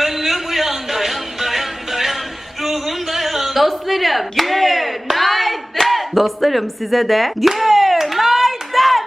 Gönlüm uyan dayan dayan dayan Ruhum dayan Dostlarım günaydın. Dostlarım size de günaydın.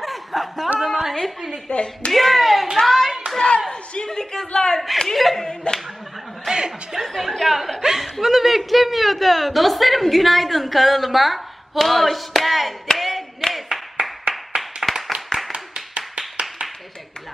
o zaman hep birlikte günaydın. Şimdi kızlar günaydın. Gerizekalı. Bunu beklemiyordum. Dostlarım günaydın kanalıma. Hoş geldiniz. Teşekkürler.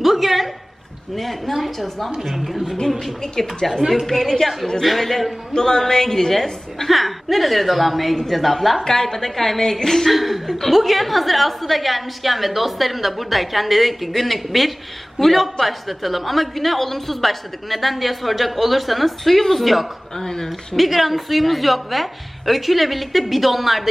Bugün ne, ne yapacağız lan biz bugün? Bugün piknik yapacağız. Yok piknik yapmayacağız. Öyle dolanmaya gideceğiz. Ha, nerelere dolanmaya gideceğiz abla? Kaypada kaymaya gideceğiz. bugün hazır Aslı da gelmişken ve dostlarım da buradayken dedik ki günlük bir vlog başlatalım. Ama güne olumsuz başladık. Neden diye soracak olursanız suyumuz yok. Aynen. Bir gram suyumuz yok ve öyküyle birlikte bidonlarda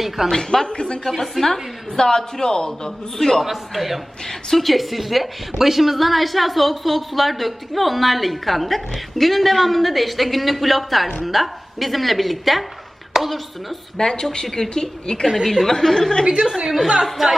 yıkandık. Bak kızın kafasına zatürre oldu. Su yok. Hastayım. Su kesildi. Başımızdan aşağı soğuk soğuk sular döktük ve onlarla yıkandık. Günün devamında da işte günlük vlog tarzında bizimle birlikte olursunuz. Ben çok şükür ki yıkanabildim. Bütün suyumuzu asla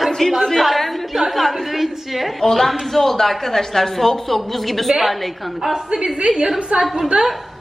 Yıkandığı için. Olan bize oldu arkadaşlar. Soğuk soğuk buz gibi sularla yıkandık. Aslı bizi yarım saat burada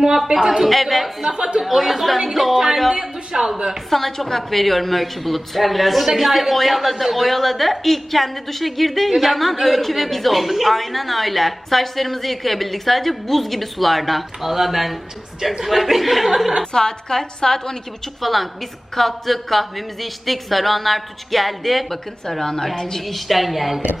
muhabbete Ay, tuttu. evet. Lafa tuttu. O yüzden Sonra gidip doğru. kendi duş aldı. Sana çok hak veriyorum Öykü Bulut. ben biraz Burada Bizi gayet oyaladı yapıcı. oyaladı. İlk kendi duşa girdi. ben yanan gidiyorum Öykü ve böyle. biz olduk. Aynen öyle. Saçlarımızı yıkayabildik sadece buz gibi sularda. Valla ben çok sıcak sulardayım. Saat kaç? Saat 12.30 falan. Biz kalktık, kahvemizi içtik. Saruhanlar Tuç geldi. Bakın Saruhanlar Tuç. Geldi işten geldi.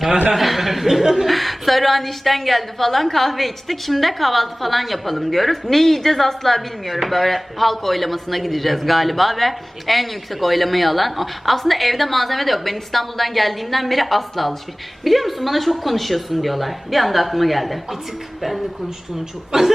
Saruhan işten geldi falan kahve içtik. Şimdi de kahvaltı falan yapalım diyoruz. Ne yiyeceğiz asla bilmiyorum. Böyle halk oylamasına gideceğiz galiba ve en yüksek oylamayı alan. o. Aslında evde malzeme de yok. Ben İstanbul'dan geldiğimden beri asla alışveriş. Biliyor musun bana çok konuşuyorsun diyorlar. Bir anda aklıma geldi. Bir tık ben de konuştuğunu çok fazla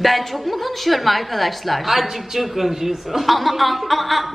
Ben çok mu konuşuyorum arkadaşlar? Azıcık çok konuşuyorsun. ama ama, ama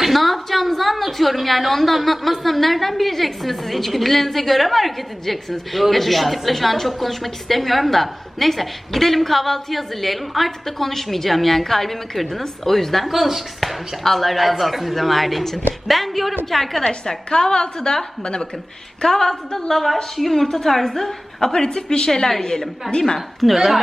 ne yapacağımızı anlatıyorum yani onu da anlatmazsam nereden bileceksiniz siz içgüdülerinize göre mi hareket edeceksiniz? Doğru Gerçi şu tiple şu an çok konuşmak istemiyorum da neyse gidelim kahvaltıyı hazırlayalım artık da konuşmayacağım yani kalbimi kırdınız o yüzden Konuş kız konuş. Allah razı olsun izin verdiği için. Ben diyorum ki arkadaşlar kahvaltıda bana bakın. Kahvaltıda lavaş, yumurta tarzı aperatif bir şeyler yiyelim. Değil mi? Diyorlar.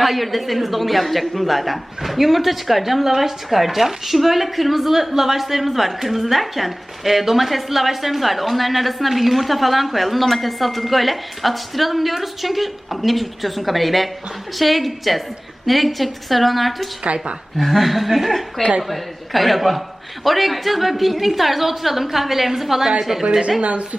Hayır deseniz de onu yapacaktım zaten. Yumurta çıkaracağım, lavaş çıkaracağım. Şu böyle kırmızılı lavaşlarımız vardı. Kırmızı derken e, domatesli lavaşlarımız vardı. Onların arasına bir yumurta falan koyalım. Domates salatalık öyle atıştıralım diyoruz. Çünkü ne biçim tutuyorsun kamerayı be? Şeye gideceğiz. Nereye gidecektik Saruhan Artuç? Kaypa. Kayıp Kayapa. Oraya gideceğiz böyle piknik tarzı oturalım kahvelerimizi falan Kaypa içelim dedi. barajından su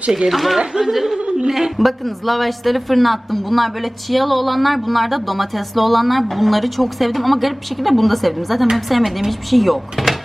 çekeriz Ama önce ne? Bakınız lavaşları fırına attım. Bunlar böyle çiyalı olanlar, bunlar da domatesli olanlar. Bunları çok sevdim ama garip bir şekilde bunu da sevdim. Zaten benim sevmediğim hiçbir şey yok.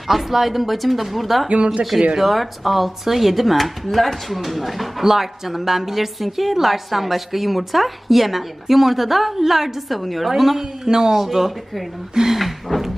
Aslı Aydın bacım da burada. Yumurta 2, kırıyorum. 4, 6, 7 mi? Large mı bunlar? Large canım ben bilirsin ki large'dan başka yumurta yemem. Yumurtada large'ı savunuyoruz. Bunu ne oldu? Şeyi de kırdım.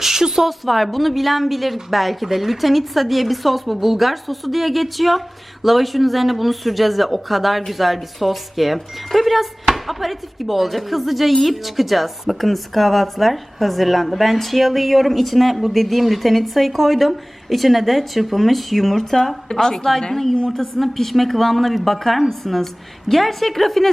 Şu sos var. Bunu bilen bilir belki de. Lutenitsa diye bir sos bu. Bulgar sosu diye geçiyor. Lavaşın üzerine bunu süreceğiz ve o kadar güzel bir sos ki. Böyle biraz aparatif gibi olacak. Hızlıca yiyip çıkacağız. Bakınız kahvaltılar hazırlandı. Ben chiyalı yiyorum. İçine bu dediğim lutenitsa'yı koydum. İçine de çırpılmış yumurta. Bu Aslı şekilde. Aydın'ın yumurtasının pişme kıvamına bir bakar mısınız? Gerçek rafine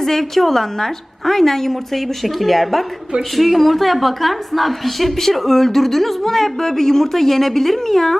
zevki olanlar aynen yumurtayı bu şekil yer. Bak şu yumurtaya bakar mısın abi? Pişir pişir öldürdünüz bunu hep böyle bir yumurta yenebilir mi ya?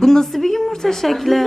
Bu nasıl bir yumurta şekli?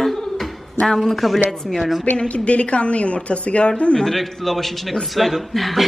Ben bunu kabul etmiyorum. Benimki delikanlı yumurtası gördün mü? Direkt lavaşın içine kırsaydın.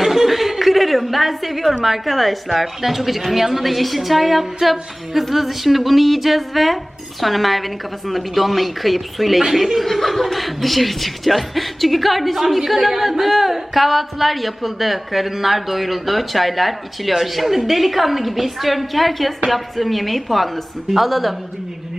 Kırarım. Ben seviyorum arkadaşlar. Ben çok acıktım. Yanına da yeşil çay yaptım. Hızlı hızlı şimdi bunu yiyeceğiz ve sonra Merve'nin kafasında bidonla yıkayıp suyla yıkayıp dışarı çıkacağız. Çünkü kardeşim Tam yıkanamadı. Kahvaltılar yapıldı. Karınlar doyuruldu. Çaylar içiliyor. Şimdi delikanlı gibi istiyorum ki herkes yaptığım yemeği puanlasın. Alalım.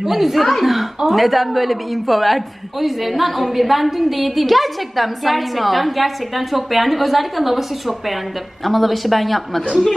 10 üzerinden. Neden böyle bir info verdin? 10 üzerinden 11. Ben dün de yediğim Gerçekten mi? Samimi gerçekten ol. gerçekten çok beğendim. Özellikle lavaşı çok beğendim. Ama lavaşı ben yapmadım.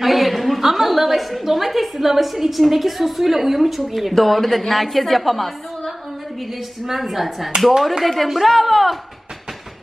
Hayır. Ama lavaşın domatesli lavaşın içindeki sosuyla uyumu çok iyi. Doğru dedin. Herkes yapamaz. Önemli olan onları birleştirmen zaten. Doğru dedin. Bravo.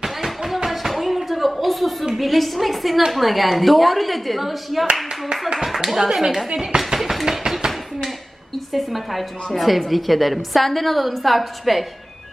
Yani ona başka o yumurta ve o sosu birleştirmek senin aklına geldi. Doğru yani dedin. Lavaşı yapmış olsa da Bir onu daha demek söyle. istedim. İç sesimi, iç sesimi, iç sesime tercüman. Tebrik ederim. Senden alalım Sarküç Bey.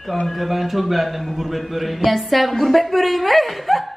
Kanka ben çok beğendim bu gurbet böreğini. Yani sen gurbet böreği mi?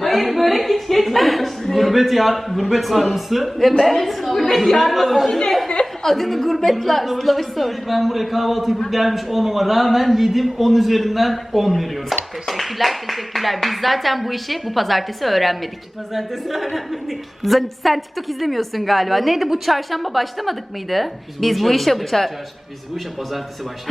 Hayır börek hiç geçmemiş. Gurbet yar, gurbet sarması. Evet. Gurbet yarması yiyecekti. Adını gurbet la- lavaşı sor. Ben buraya kahvaltı yapıp gelmiş olmama rağmen yedim 10 üzerinden 10 veriyorum. Teşekkürler, teşekkürler. Biz zaten bu işi bu pazartesi öğrenmedik. Pazartesi öğrenmedik. Sen, sen TikTok izlemiyorsun galiba. Neydi bu çarşamba başlamadık mıydı? Biz, bu işe bu çar... Biz bu işe pazartesi başladık.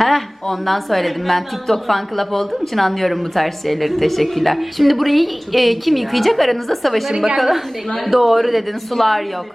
Heh, ondan söyledim ben TikTok fan club olduğum için anlıyorum bu tarz şeyleri. Teşekkürler. Şimdi burayı e, kim yıkayacak aranızda savaşın Suların bakalım. gelmesini bekliyorum. Doğru dedin sular yok.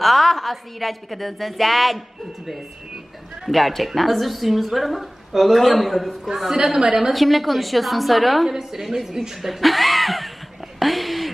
Ah Aslı iğrenç bir kadınsın sen. Kötü bir espriydi. Gerçekten. Hazır suyumuz var ama kıyamıyoruz. Sıra numaramız Kimle iki. konuşuyorsun Tam Saru? bekleme süremiz 3 dakika.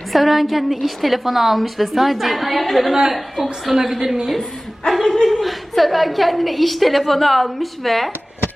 Saran kendine iş telefonu almış ve sadece Ayaklarına fokuslanabilir miyiz? Saran kendine iş telefonu almış ve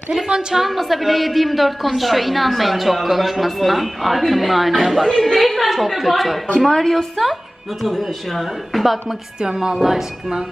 telefon çalmasa bile 7-24 konuşuyor. İnanmayın çok konuşmasına. Arkamın haline bak. Çok kötü. Kimi arıyorsun? Not alıyor şu an. Bir bakmak istiyorum Allah aşkına.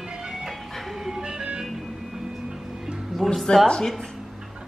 Bursa Çit.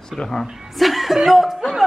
Sıra Not bu mu?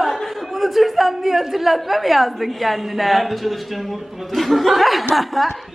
Unutursam diye hatırlatma mı yazdın kendine? Nerede çalıştığımı unuttum.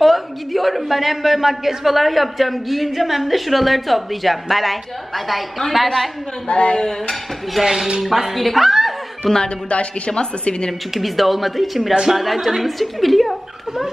Of gidiyorum ben hem böyle makyaj falan yapacağım. Giyineceğim hem de şuraları toplayacağım. Bay bay. Bay bay. Bay bay. Bay. Güzelliğinden. Maskeli konuş. Bunlar da burada aşk yaşamazsa sevinirim. Çünkü bizde olmadığı için biraz bazen canımız çekebiliyor. Tamam mı?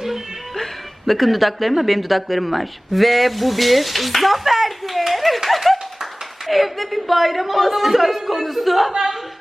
Bakın dudaklarıma benim dudaklarım var. Ve bu bir zaferdir. Evde bir bayram havası söz konusu.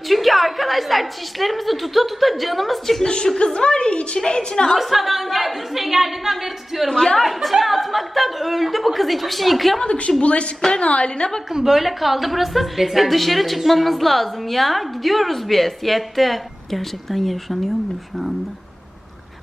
Çünkü arkadaşlar çişlerimizi tuta tuta canımız çıktı. Şu kız var ya içine içine Bursa'dan geldi, Bursa'ya geldiğinden beri tutuyorum ya artık. içine atmaktan öldü bu kız. Hiçbir şey yıkayamadık. Şu bulaşıkların haline bakın. Böyle kaldı burası. Beter Ve dışarı gündeyiz çıkmamız lazım ya. Gidiyoruz biz. Yetti. Gerçekten yaşanıyor mu şu anda?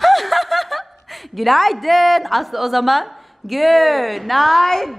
Günaydın. Aslı o zaman günaydın.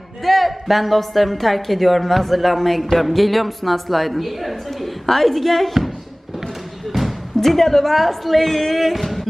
Ben dostlarımı terk ediyorum ve hazırlanmaya gidiyorum. Geliyor musun Aslı Aydın? Geliyorum tabii. Haydi gel. Gidelim Aslı.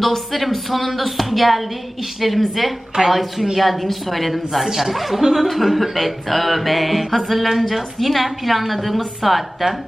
Dostlarım sonunda su geldi işlerimizi. Ay suyun geldiğini söyledim zaten. tövbe tövbe. Hazırlanacağız. Yine planladığımız saatten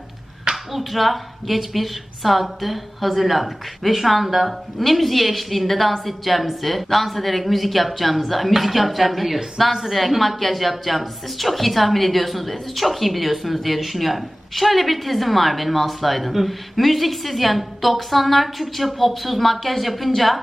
ultra geç bir saatte hazırlandık. Ve şu anda ne müziği eşliğinde dans edeceğimizi, dans ederek müzik yapacağımızı, ay, müzik yapacağımızı, biliyorsunuz. dans ederek makyaj yapacağımızı siz çok iyi tahmin ediyorsunuz ve siz çok iyi biliyorsunuz diye düşünüyorum. Şöyle bir tezim var benim Aslı Aydın. Müziksiz yani 90'lar Türkçe popsuz makyaj yapınca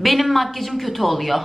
benim makyajım kötü oluyor.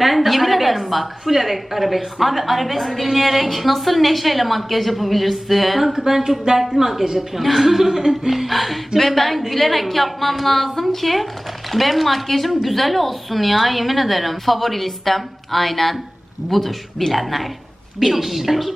Ben de Yemin arabesk- ederim bak. Full ara- arabesk. Abi arabesk dinleyerek nasıl neşeyle makyaj yapabilirsin? Kanka ben çok dertli makyaj yapıyorum. Ve ben ben gülerek yapmam lazım ki benim makyajım güzel olsun ya yemin ederim. Favori listem aynen budur. Bilenler bilir. bilir.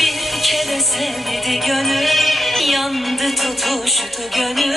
Bir kere sevdi gönül Yandı tutuştu gönül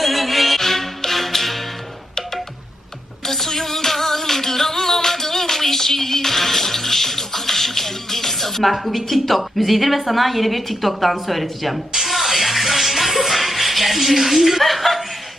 Da suyumdan mıdır anlamadım bu işi Duruşu dokunuşu kendini savun Bak bu bir TikTok müziğidir ve sana yeni bir TikTok dansı öğreteceğim.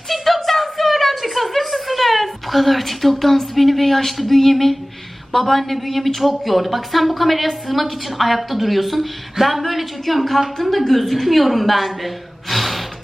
TikTok dansı öğrendik hazır mısınız? Bu kadar TikTok dansı beni ve yaşlı bünyemi Babaanne bünyemi çok yordu. Bak sen bu kameraya sığmak için ayakta duruyorsun. Ben böyle çöküyorum. Kalktığımda gözükmüyorum ben.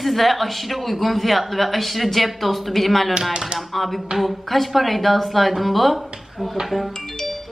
Size aşırı uygun fiyatlı ve aşırı cep dostu bir rimel önereceğim. Abi bu. Kaç paraydı aslaydın bu?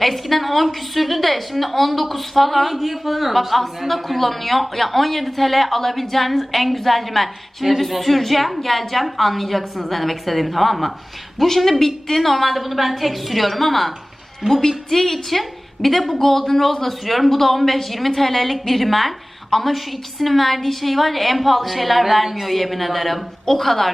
Eskiden 10 küsürdü de şimdi 19 falan. 17'ye falan Bak aslında galiba. kullanıyor. Ya 17 TL alabileceğiniz en güzel rimel. Şimdi bir süreceğim, geleceğim anlayacaksınız ne demek istediğimi tamam mı? Bu şimdi bitti. Normalde bunu ben tek sürüyorum ama bu bittiği için bir de bu Golden Rose'la sürüyorum. Bu da 15-20 TL'lik bir rimel. Ama şu ikisinin verdiği şey var ya en pahalı Aynen, şeyler ben vermiyor ikisini yemin kullandım. ederim. O kadar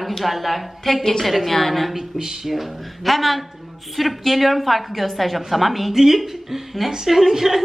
güzeller. Tek geçerim yani. Bitmiş ya. Hemen sürüp geliyorum farkı göstereceğim tamam mı? deyip Ne? şöyle gel.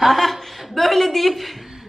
Böyle deyip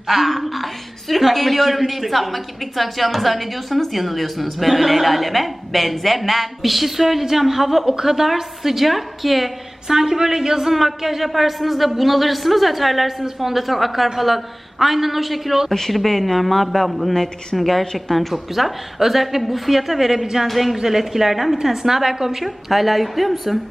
aa, sürüp Takma geliyorum kibrit deyip takıyorum. takma kibrik takacağımı zannediyorsanız yanılıyorsunuz. Ben öyle el aleme benzemem. Bir şey söyleyeceğim. Hava o kadar sıcak ki sanki böyle yazın makyaj yaparsınız da bunalırsınız ya terlersiniz fondöten akar falan. Aynen o şekil oldu. Aşırı beğeniyorum abi ben bunun etkisini gerçekten çok güzel. Özellikle bu fiyata verebileceğiniz en güzel etkilerden bir tanesi. Ne haber komşu? Hala yüklüyor musun?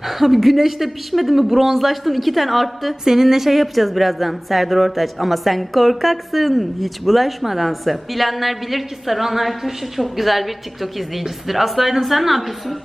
Abi güneşte pişmedi mi? Bronzlaştın iki tane arttı. Seninle şey yapacağız birazdan Serdar Ortaç. Ama sen korkaksın. Hiç bulaşma dansı. Bilenler bilir ki Saruhan Ertuş'u çok güzel bir TikTok izleyicisidir. Aslı Aydın sen ne yapıyorsun?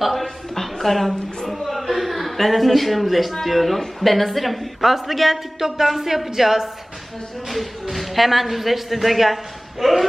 Ah, ah karanlıksın. Ben de saçlarımı düzleştiriyorum. Ben hazırım. Aslı gel TikTok dansı yapacağız. Hemen düzleştir de gel.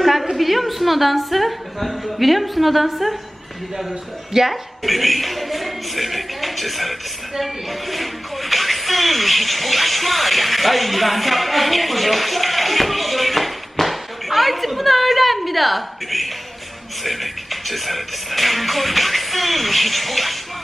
Kanka biliyor musun o dansı? Biliyor musun o dansı? Gel. Hiç bulaşma Ay ben. Artık bunu öğren bir daha. Sevmek cesaret ister. Korkaksın hiç bulaşma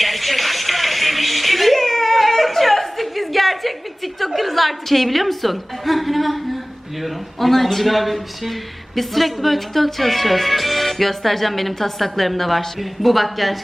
Gerçek aşklar demiş gibi Yeah, çözdük biz gerçek bir TikToker'ız artık. Şey biliyor musun? Biliyorum. Onu Onu aç. bir daha bir şey... Biz sürekli böyle TikTok çalışıyoruz. Göstereceğim benim taslaklarım da var. Bu bak gel.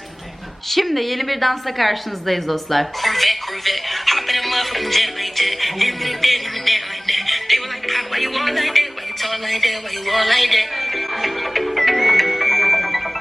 Şimdi yeni bir dansla karşınızdayız dostlar.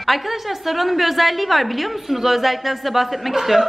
Arkadaşlar Saruhan'ın bir özelliği var biliyor musunuz? O özellikten size bahsetmek istiyorum.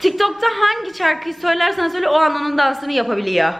TikTok'ta hangi şarkıyı söylersen söyle o an onun dansını yapabiliyor.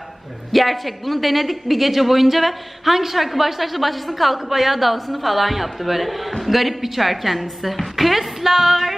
Gerçek. Bunu denedik bir gece boyunca ve hangi şarkı başlarsa başlasın kalkıp ayağa dansını falan yaptı böyle. Garip bir çar kendisi. Kızlar.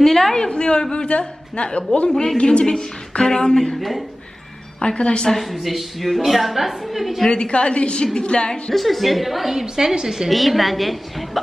Neler yapılıyor burada? Ne, oğlum buraya girince bir karanlık. Arkadaşlar Düzleştiriyorum. Birazdan sim dökeceğim. radikal değişiklikler. Nasılsın? İyiyim. Sen nasılsın? İyi ben de.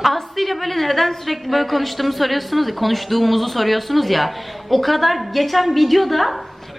Aslı ile böyle neden sürekli böyle konuştuğumu soruyorsunuz ya, konuştuğumuzu soruyorsunuz ya. O kadar geçen videoda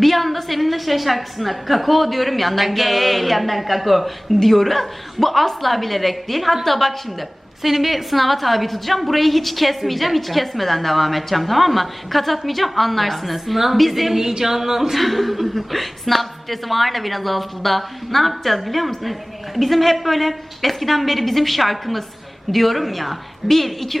bir anda seninle şey şarkısına kako diyorum yandan gel yandan kako diyorum. Bu asla bilerek değil. Hatta bak şimdi seni bir sınava tabi tutacağım. Burayı hiç kesmeyeceğim. Hiç kesmeden devam edeceğim tamam mı? Kat atmayacağım anlarsınız. Sınav Bizim heyecanlandım. Sınav stresi var da biraz aslında. Ne yapacağız biliyor musun? Bizim hep böyle eskiden beri bizim şarkımız diyorum ya. 1, 2,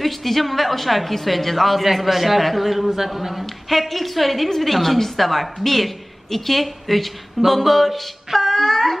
3 diyeceğim ve o şarkıyı söyleyeceğiz. Ağzımızı böyle yaparak. Şarkılarımız aklıma geldi. Hep ilk söylediğimiz bir de Tamam. ikincisi de var. 1, 2, 3. Bomboş. Bak.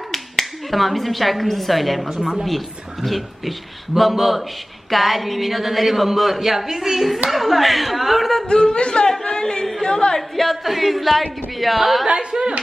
Tamam bizim şarkımızı söylerim o zaman. 1, 2, 3. Bomboş. Kalbimin odaları bomboş. Ya bizi izliyorlar ya. Burada durmuşlar böyle izliyorlar. Tiyatro izler gibi ya. Ben şöyle.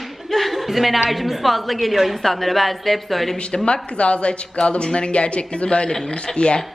Bizim enerjimiz fazla geliyor insanlara. Ben size hep söylemiştim. Bak kız ağzı açık kaldı. Bunların gerçek yüzü böyle miymiş diye.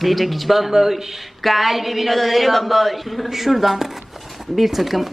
Diyecek hiçbir şey. Bomboş. Kalbimin odaları bomboş. Şuradan bir takım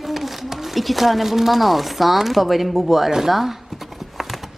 iki tane bundan alsam. Favorim bu bu arada.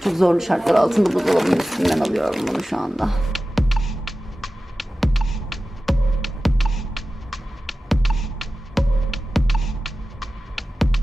Çok zorlu şartlar altında buzdolabının üstünden alıyorum bunu şu anda.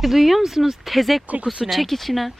Duyuyor musunuz? Tezek kokusu. içine. Çek içine.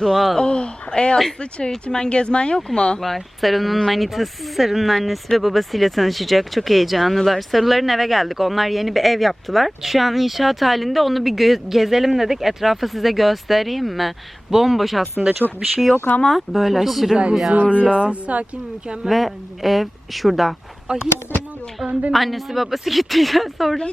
Doğal. Oh, ey Aslı çay içmen gezmen yok mu? Var. Sarı'nın manitası, Sarı'nın annesi ve babasıyla tanışacak. Çok heyecanlılar. Sarıların eve geldik. Onlar yeni bir ev yaptılar. Şu an inşaat halinde onu bir gezelim dedik. Etrafı size göstereyim mi? Bomboş aslında. Çok bir şey yok ama böyle aşırı huzurlu. Sakin mükemmel Ve ev şurada. Ay hiç ses yok. Annesi babası gittikten sonra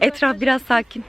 etraf biraz sakin.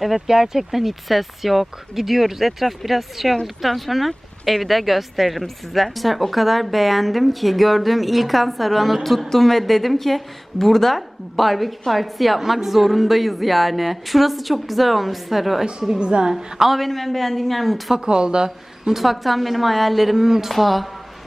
Evet gerçekten hiç ses yok. Gidiyoruz etraf biraz şey olduktan sonra evi de gösteririm size. Arkadaşlar o kadar beğendim ki gördüğüm ilk an Saruhan'ı tuttum ve dedim ki burada barbekü partisi yapmak zorundayız yani. Şurası çok güzel olmuş Saru aşırı güzel. Ama benim en beğendiğim yer mutfak oldu. Mutfaktan benim hayallerimin mutfağı.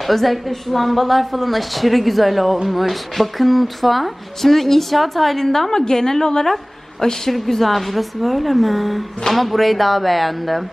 Özellikle şu lambalar falan aşırı güzel olmuş. Bakın mutfağa. Şimdi inşaat halinde ama genel olarak aşırı güzel. Burası böyle mi? Ama burayı daha beğendim.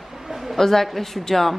Özellikle şu cam.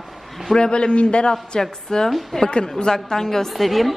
Buraya böyle minder atacaksın. Bakın uzaktan göstereyim.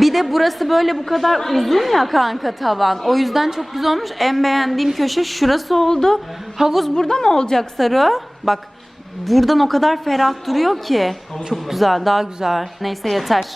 Bir de burası böyle bu kadar uzun ya kanka tavan. O yüzden çok güzel olmuş. En beğendiğim köşe şurası oldu. Havuz burada mı olacak Sarı? Bak buradan o kadar ferah duruyor ki. Çok güzel, daha güzel. Neyse yeter.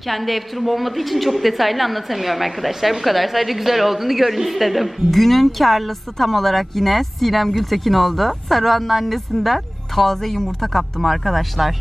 Kendi ev turum olmadığı için çok detaylı anlatamıyorum arkadaşlar. Bu kadar. Sadece güzel olduğunu görün istedim. Günün karlısı tam olarak yine Sinem Gültekin oldu. Saruhan'ın annesinden taze yumurta kaptım arkadaşlar.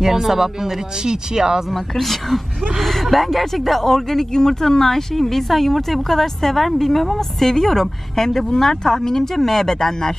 Yarın sabah bunları çiğ çiğ ağzıma kıracağım. ben gerçekten organik yumurtanın aşığıyım. Bir insan yumurtayı bu kadar sever mi bilmiyorum ama seviyorum. Hem de bunlar tahminimce M bedenler.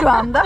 Şu anda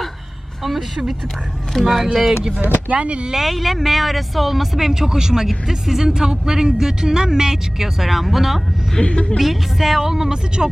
Ama şu bir tık L gibi. Yani L ile M arası olması benim çok hoşuma gitti. Sizin tavukların götünden M çıkıyor Saran. Bunu bil S olmaması çok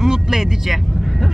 mutlu edici.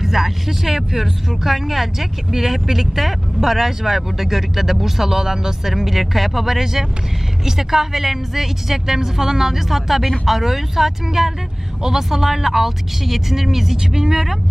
Güzel. Bir şey yapıyoruz. Furkan gelecek. Bir hep birlikte baraj var burada Görükle'de. Bursalı olan dostlarım bilir. Kayapa Barajı. İşte kahvelerimizi, içeceklerimizi falan alacağız. Hatta benim ara öğün saatim geldi. O vasalarla 6 kişi yetinir miyiz hiç bilmiyorum.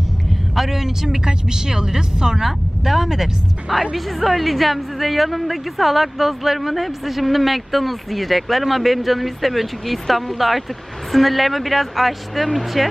Ara öğün için birkaç bir şey alırız. Sonra devam ederiz. Ay bir şey söyleyeceğim size. Yanımdaki salak dostlarımın hepsi şimdi McDonald's yiyecekler ama benim canım istemiyor. Çünkü İstanbul'da artık sınırlarımı biraz aştığım için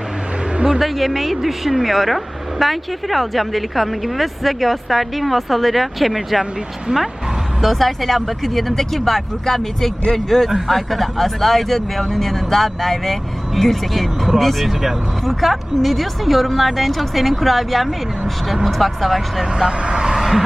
burada yemeği düşünmüyorum. Ben kefir alacağım delikanlı gibi ve size gösterdiğim vasaları kemireceğim büyük ihtimal. Dostlar selam bakın yanımda kim var? Furkan Mete Gündüz. Arkada Aslı Aydın ve onun yanında Merve Gültekin. Biz- Kurabiyeci geldi. Furkan ne diyorsun? Yorumlarda en çok senin kurabiyen beğenilmişti mutfak savaşlarında.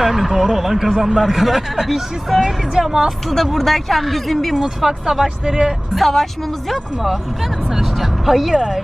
Yani doğru olan kazandı arkadaşlar. Bir şey söyleyeceğim. Aslı da buradayken bizim bir mutfak savaşları savaşmamız yok mu? Furkan'la mı savaşacağım? Hayır.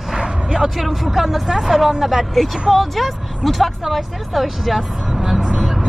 Ya atıyorum Furkan'la sen, Saruhan'la ben ekip olacağız. Mutfak savaşları savaşacağız.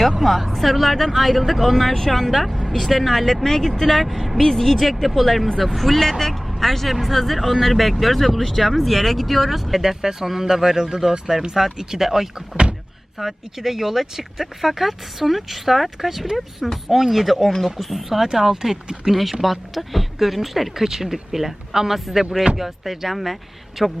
Yok mu? Sarulardan ayrıldık. Onlar şu anda işlerini halletmeye gittiler. Biz yiyecek depolarımızı fullledik. Her şeyimiz hazır. Onları bekliyoruz ve buluşacağımız yere gidiyoruz. Hedefe sonunda varıldı dostlarım. Saat 2'de ay kıpkırmızı. Saat 2'de yola çıktık fakat sonuç saat kaç biliyor musunuz? 17-19 saati 6 ettik güneş battı. Görüntüleri kaçırdık bile. Ama size burayı göstereceğim ve çok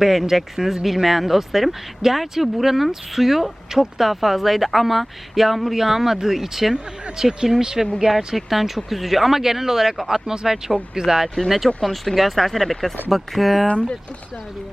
beğeneceksiniz bilmeyen dostlarım. Gerçi buranın suyu çok daha fazlaydı ama yağmur yağmadığı için çekilmiş ve bu gerçekten çok üzücü. Ama genel olarak atmosfer çok güzel. Ne çok konuştun göstersene be kız. Bakın.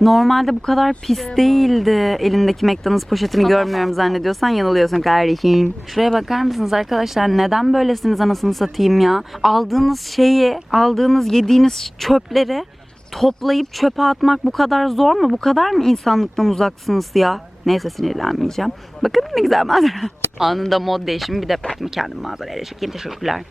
Normalde bu kadar pis değildi. Elindeki McDonald's poşetini görmüyorum zannediyorsan yanılıyorsun kardeşim. Şuraya bakar mısınız arkadaşlar? Neden böylesiniz anasını satayım ya? Aldığınız şeyi, aldığınız yediğiniz çöpleri toplayıp çöpe atmak bu kadar zor mu? Bu kadar mı insanlıktan uzaksınız ya? Neyse sinirlenmeyeceğim. Bakın ne güzel manzara. Anında mod değişimi bir de kendim manzarayla çekeyim. Teşekkürler.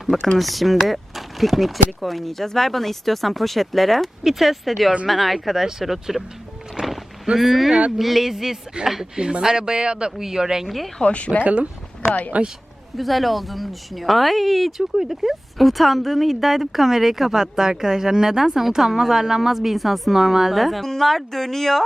Bakınız şimdi piknikçilik oynayacağız. Ver bana istiyorsan poşetlere. Bir test ediyorum ben arkadaşlar oturup. Hmm, leziz. Arabaya da uyuyor rengi. Hoş ve Bakalım. gayet Ay. güzel olduğunu düşünüyorum. Ay çok uydu kız. Utandığını iddia edip kamerayı kapattı arkadaşlar. Neden? Sen utanmaz arlanmaz bir insansın normalde. Bazen- Bunlar dönüyor.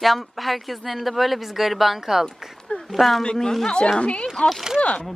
Ya herkesin elinde böyle biz gariban kaldık. Ben bunu yiyeceğim.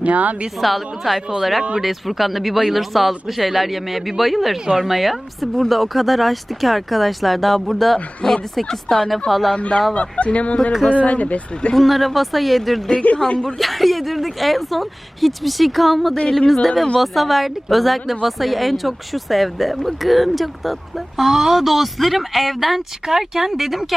Ya biz sağlıklı tayfa olarak buradayız. Furkan da bir bayılır sağlıklı şeyler yemeye. Bir bayılır sormaya. Hepsi burada o kadar açtı ki arkadaşlar. Daha burada 7-8 tane falan daha var. Sinem onları Bakın. vasayla besledi. Bunlara vasa yedirdik, hamburger yedirdik. En son hiçbir şey kalmadı elimizde ve vasa verdik. Özellikle vasayı en çok şu sevdi. Bakın çok tatlı. Aa dostlarım evden çıkarken dedim ki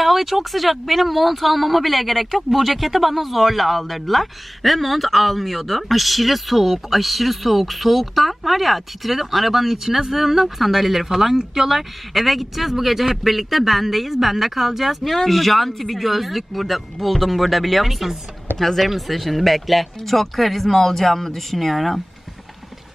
hava çok sıcak. Benim mont almama bile gerek yok. Bu ceketi bana zorla aldırdılar. Ve mont almıyordum. Aşırı soğuk, aşırı soğuk. Soğuktan var ya titredim. Arabanın içine sığındım. Sandalyeleri falan yüklüyorlar. Eve gideceğiz. Bu gece hep birlikte bendeyiz. Bende kalacağız. Janti bir gözlük burada buldum burada biliyor musun? Hazır mısın şimdi? Bekle. Çok karizma olacağımı düşünüyorum.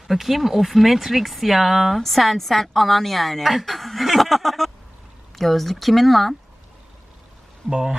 Bakayım of Matrix ya. Sen sen anan yani. Gözlük kimin lan? Babam.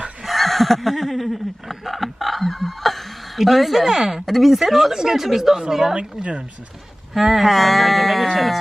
Öyle. Hadi binsene oğlum Binsene götümüz dondu Salona ya. gitmeyeceksiniz siz. He. Eve geçeriz.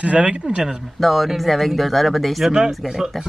Siz eve gitmeyeceksiniz mi? Doğru biz eve gidiyoruz. Araba değiştirmemiz Ya da- gerekti.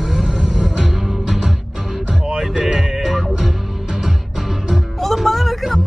Haydi. Oğlum bana bakın.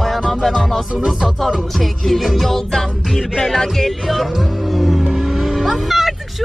Vay anam ben anasını satarım. Çekilin yoldan bir bela geliyor. Lan artık şu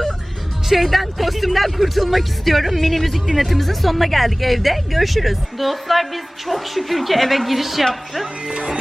şeyden kostümden kurtulmak istiyorum. Mini müzik dinletimizin sonuna geldik evde. Görüşürüz. Dostlar biz çok şükür ki eve giriş yaptık.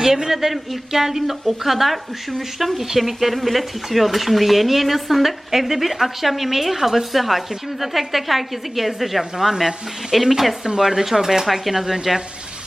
Yemin ederim ilk geldiğimde o kadar üşümüştüm ki kemiklerim bile titriyordu. Şimdi yeni yeni ısındık. Evde bir akşam yemeği havası hakim. Şimdi de tek tek herkesi gezdireceğim tamam mı? Elimi kestim bu arada çorba yaparken az önce.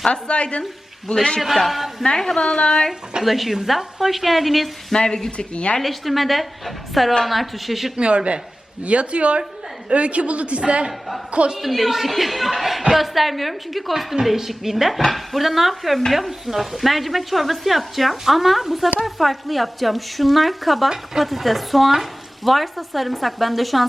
Aslı Aydın bulaşıkta. Merhabalar. Bulaşığımıza hoş geldiniz. Merve Gültekin yerleştirmede. Saruhan Artur şaşırtmıyor ve yatıyor. Öykü Bulut ise kostüm değişikliği. Göstermiyorum çünkü kostüm değişikliğinde. Burada ne yapıyorum biliyor musunuz? Mercimek çorbası yapacağım ama bu sefer farklı yapacağım. Şunlar kabak, patates, soğan, Varsa sarımsak, bende şu an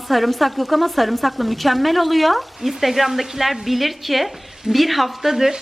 sarımsak yok ama sarımsakla mükemmel oluyor. Instagram'dakiler bilir ki bir haftadır.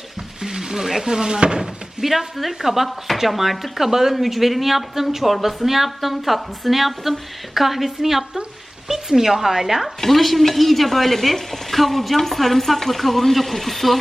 Bir haftadır kabak kusacağım artık. Kabağın mücverini yaptım, çorbasını yaptım, tatlısını yaptım, kahvesini yaptım. Bitmiyor hala. Bunu şimdi iyice böyle bir kavuracağım. Sarımsakla kavurunca kokusu.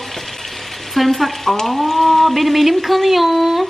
Sarımsak. Aa benim elim kanıyor.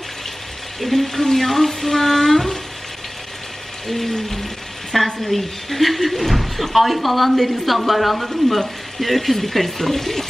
Elim kanıyor Aslı. Sensin uy. Ay falan der insanlar anladın mı? Bir öküz bir karısı.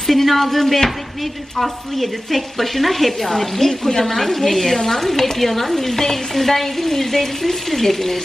Senin aldığın beyaz ekmeği dün Aslı yedi tek başına hepsini. bir hep kocaman yalan, hep yalan, hep yalan. Yüzde ellisini ben yedim, yüzde ellisini siz yediniz.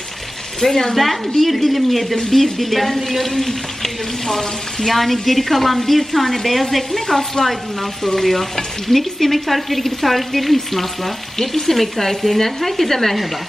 Böyle Ben bir dilim yedim, bir dilim. Ben de yarım dilim falan. Yani geri kalan bir tane beyaz ekmek Aslı Aydın'dan soruluyor. Nefis yemek tarifleri gibi tarif verir misin Aslı? Nefis yemek tariflerinden herkese merhaba.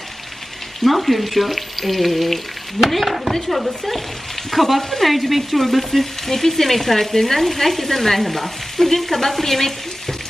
Ne yapıyorum şu an? Ee, bu ne? Bu ne çorbası? Kabaklı mercimek çorbası. Nefis yemek tariflerinden herkese merhaba. Bugün kabaklı yemek...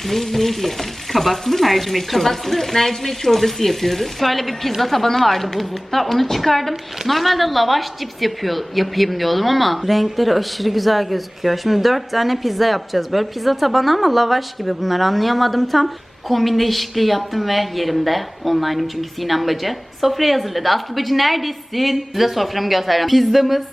Ne, neydi ya? Kabaklı mercimek çorbası. Kabaklı mercimek çorbası yapıyoruz. Şöyle bir pizza tabanı vardı buzlukta. Onu çıkardım. Normalde lavaş cips yapıyor, yapayım diyordum ama renkleri aşırı güzel gözüküyor. Şimdi dört tane pizza yapacağız. Böyle pizza tabanı ama lavaş gibi bunlar. Anlayamadım tam. Kombin değişikliği yaptım ve yerimde. Online'ım çünkü Sinem Bacı. Sofrayı hazırladı. Aslı Bacı neredesin? Size soframı göstereceğim. Pizzamız,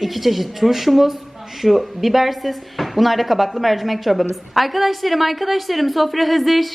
iki çeşit turşumuz, şu bibersiz. Bunlar da kabaklı mercimek çorbamız. Arkadaşlarım arkadaşlarım sofra hazır.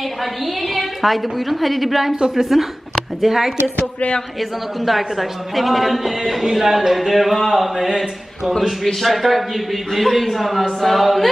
Evet hadi yiyelim. Haydi buyurun Halil İbrahim sofrasına. Hadi herkes sofraya. Ezan okundu arkadaşlar. Sevinirim. İlerle devam et. Konuş bir şaka gibi dilin sana sağlık.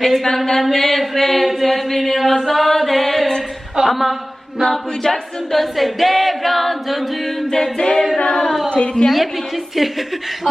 Et benden nefret et beni azat et. Ama ne yapacaksın dönse devran döndüğünde devran. Niye peki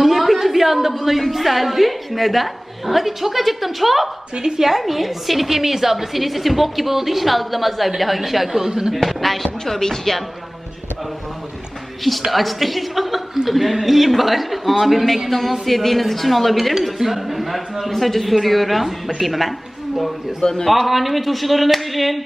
niye peki bir anda buna yükseldik? Neden? Hadi çok acıktım çok. Telif yer miyiz? Selif yemeyiz abla. Senin sesin bok gibi olduğu için algılamazlar bile hangi şarkı olduğunu. Ben şimdi çorba içeceğim. Hiç de aç değilim ama. İyiyim bari. Abi McDonald's yediğiniz için olabilir mi? Sadece soruyorum. Bakayım hemen. Bana Ah annemin turşularını bilin.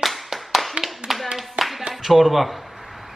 Çorba.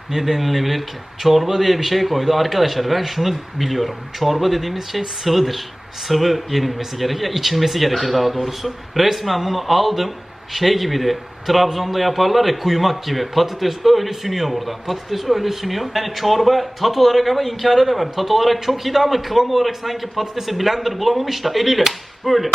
Ne denilebilir ki? Çorba diye bir şey koydu. Arkadaşlar ben şunu biliyorum. Çorba dediğimiz şey sıvıdır. Sıvı yenilmesi gerekir. içilmesi gerekir daha doğrusu. Resmen bunu aldım. Şey gibiydi. Trabzon'da yaparlar ya kuymak gibi. Patates öyle sünüyor burada. Patates öyle sünüyor. Yani çorba tat olarak ama inkar edemem. Tat olarak çok iyiydi ama kıvam olarak sanki patatesi blender bulamamış da eliyle böyle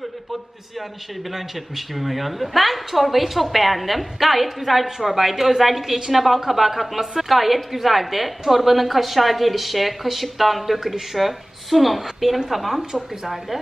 böyle patatesi yani şey blanch etmiş gibime geldi. Ben çorbayı çok beğendim. Gayet güzel bir çorbaydı. Özellikle içine bal kabağı katması gayet güzeldi. Çorbanın kaşığa gelişi, kaşıktan dökülüşü, sunum. Benim tabağım çok güzeldi.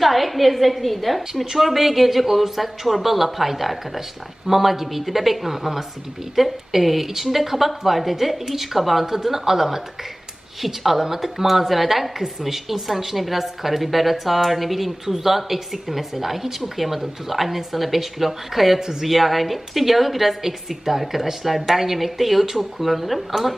Gayet lezzetliydi. Şimdi çorbaya gelecek olursak çorba lapaydı arkadaşlar. Mama gibiydi, bebek maması gibiydi. Ee, içinde kabak var dedi. Hiç kabağın tadını alamadık. Hiç alamadık. Malzemeden kısmış. İnsan içine biraz karabiber atar, ne bileyim tuzdan eksikti mesela. Hiç mi kıyamadın tuzu? Annen sana 5 kilo kaya tuzu yani. İşte yağı biraz eksikti arkadaşlar. Ben yemekte yağı çok kullanırım ama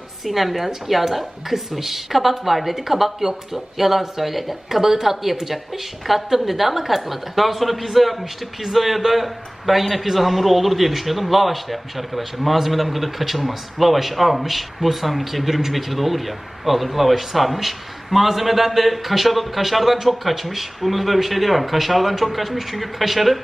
Sinem birazcık yağdan kısmış. Kabak var dedi, kabak yoktu. Yalan söyledi. Kabağı tatlı yapacakmış. Kattım dedi ama katmadı. Daha sonra pizza yapmıştı. Pizzaya da ben yine pizza hamuru olur diye düşünüyordum. Lavaşla yapmış arkadaşlar. Malzemeden bu kadar kaçılmaz. Lavaşı almış. Bu sanki dürümcü Bekir'de olur ya. Alır lavaşı sarmış. Malzemeden de kaşar, kaşardan çok kaçmış. Bunu da bir şey diyemem. Kaşardan çok kaçmış çünkü kaşarı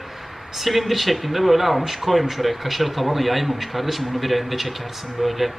silindir şeklinde böyle almış koymuş oraya. Kaşarı tavana yaymamış kardeşim. Onu bir rende çekersin böyle.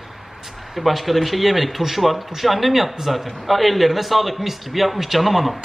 Başka da bir şey yemedik. Turşu vardı. Turşu annem yaptı zaten. Ellerine sağlık mis gibi yapmış canım anam.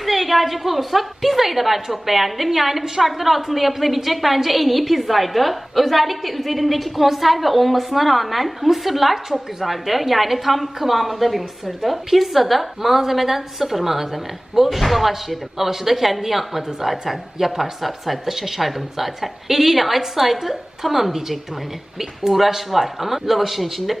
Gelecek olursak pizzayı da ben çok beğendim. Yani bu şartlar altında yapılabilecek bence en iyi pizzaydı. Özellikle üzerindeki konserve olmasına rağmen mısırlar çok güzeldi. Yani tam kıvamında bir mısırdı. Pizzada malzemeden sıfır malzeme. Boş lavaş yedim. Lavaşı da kendi yapmadı zaten. Yaparsa yapsaydı da şaşardım zaten. Eliyle açsaydı tamam diyecektim hani. Bir uğraş var ama lavaşın içinde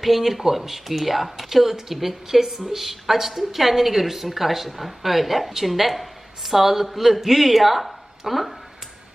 peynir koymuş güya. Kağıt gibi kesmiş. Açtın kendini görürsün karşıdan. Öyle. İçinde sağlıklı güya ama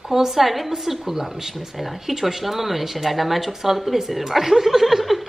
konserve mısır kullanmış mesela. Hiç hoşlanmam öyle şeylerden. Ben çok sağlıklı beslenirim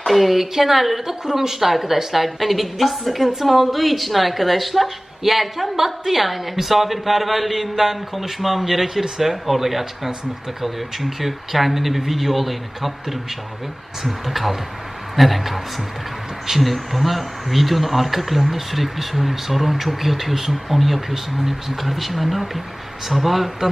Ee, kenarları da kurumuştu arkadaşlar. Hani bir diş sıkıntım olduğu için arkadaşlar yerken battı yani. Misafirperverliğinden konuşmam gerekirse orada gerçekten sınıfta kalıyor. Çünkü kendini bir video olayını kaptırmış abi. Sınıfta kaldı. Neden kaldı sınıfta kaldı? Şimdi bana videonun arka planında sürekli söylüyor. Saruhan çok yatıyorsun, onu yapıyorsun, onu yapıyorsun. Kardeşim ben ne yapayım? Sabahtan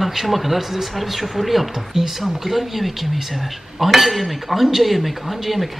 akşama kadar size servis şoförlüğü yaptım. İnsan bu kadar mı yemek yemeyi sever? Anca yemek, anca yemek, anca yemek.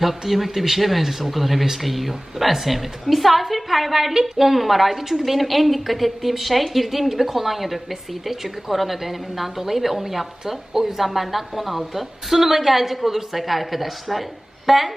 Yaptığı yemek de bir şeye benzese o kadar hevesle yiyor. Ben sevmedim. Misafirperverlik 10 numaraydı. Çünkü benim en dikkat ettiğim şey girdiğim gibi kolonya dökmesiydi. Çünkü korona döneminden dolayı ve onu yaptı. O yüzden benden 10 aldı. Sunuma gelecek olursak arkadaşlar, ben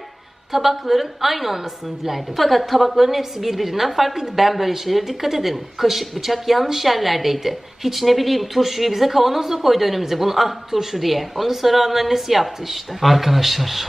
tabakların aynı olmasını dilerdim. Fakat tabakların hepsi birbirinden farklıydı. Ben böyle şeylere dikkat ederim. Kaşık bıçak yanlış yerlerdeydi. Hiç ne bileyim turşuyu bize kavanozla koydu önümüze. Bunu ah turşu diye. Onu sonra annesi yaptı işte. Arkadaşlar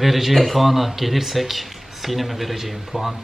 vereceğim puana gelirsek Sinem'e vereceğim puan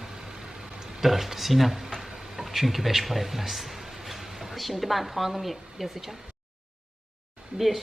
4. Sinem çünkü 5 para etmez. Şimdi ben puanımı yazacağım. 1.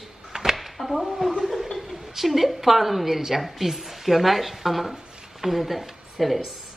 Şimdi puanımı vereceğim. Biz gömer ama yine de severiz.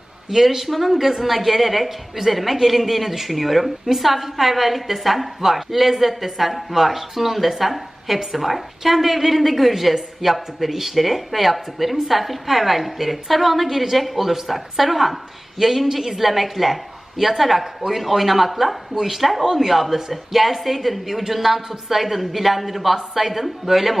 Yarışmanın gazına gelerek üzerime gelindiğini düşünüyorum. Misafirperverlik desen var. Lezzet desen var. Sunum desen hepsi var. Kendi evlerinde göreceğiz yaptıkları işleri ve yaptıkları misafirperverlikleri. Saruhan'a gelecek olursak. Saruhan, yayıncı izlemekle, yatarak oyun oynamakla bu işler olmuyor ablası. Gelseydin, bir ucundan tutsaydın, blender'ı bassaydın böyle mi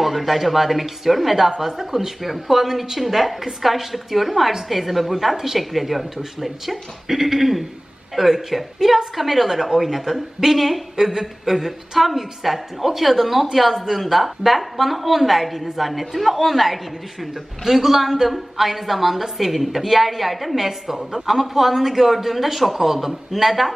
olurdu acaba demek istiyorum ve daha fazla konuşmuyorum. Puanın içinde kıskançlık diyorum. Arzu teyzeme buradan teşekkür ediyorum turşular için. Öykü. Biraz kameralara oynadın. Beni övüp övüp tam yükselttin. O kağıda not yazdığında ben bana 10 verdiğini zannettim ve 10 verdiğini düşündüm. Duygulandım. Aynı zamanda sevindim. Yer yerde mest oldum. Ama puanını gördüğümde şok oldum. Neden?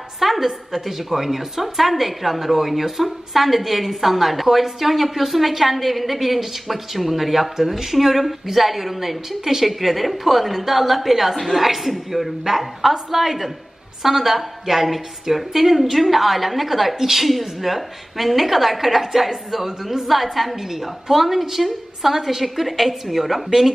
Sen de stratejik oynuyorsun. Sen de ekranlara oynuyorsun. Sen de diğer insanlarla koalisyon yapıyorsun ve kendi evinde birinci çıkmak için bunları yaptığını düşünüyorum. Güzel yorumların için teşekkür ederim. Puanının da Allah belasını versin diyorum ben. Aslı Aydın. Sana da gelmek istiyorum. Senin cümle alem ne kadar iki yüzlü ve ne kadar karaktersiz olduğunu zaten biliyor. Puanın için sana teşekkür etmiyorum. Beni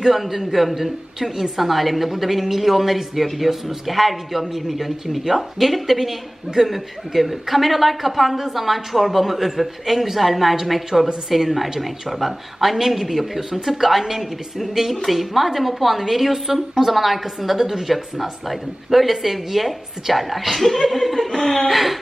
gömdün gömdün tüm insan alemine. Burada beni milyonlar izliyor biliyorsunuz ki. Her videom 1 milyon 2 milyon. Gelip de beni gömüp gömüp kameralar kapandığı zaman çorbamı övüp en güzel mercimek çorbası senin mercimek çorban. Annem gibi yapıyorsun. Tıpkı annem gibisin deyip deyip madem o puanı veriyorsun o zaman arkasında da duracaksın Aslaydın. Böyle sevgiye sıçarlar.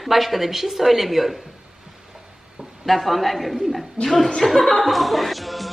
Başka da bir şey söylemiyorum. Ben puan vermiyorum değil mi?